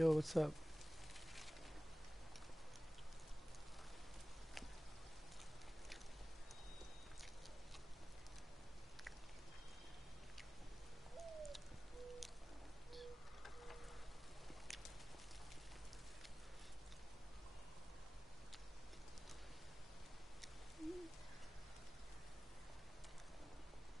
Yo, what's up?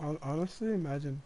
Hon- Honestly, imagine.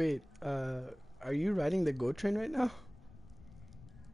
Wait, uh, are you riding the GO train right now?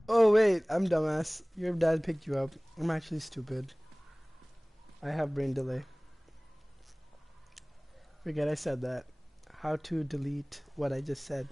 Oh wait, I'm dumbass. Your dad picked you up. I'm actually stupid. I have brain delay. Forget I said that. How to delete what I just said.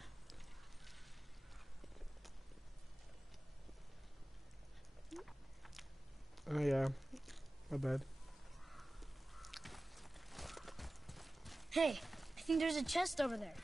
Oh yeah, my bad. Hey, I think there's a chest over there.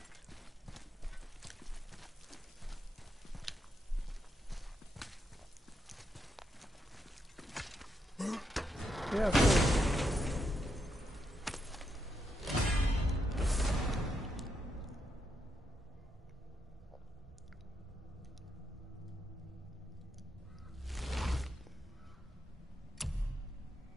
Yeah, of course.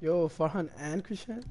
Yo, Farhan and Krishan?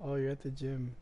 Oh, you're at the gym.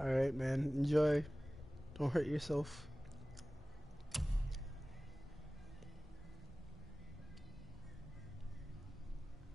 Alright, man. Enjoy. Don't hurt yourself.